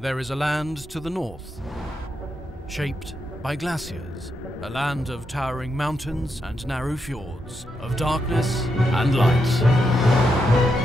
there is a land to the north, shaped by glaciers, a land of towering mountains and narrow fjords, of darkness and light.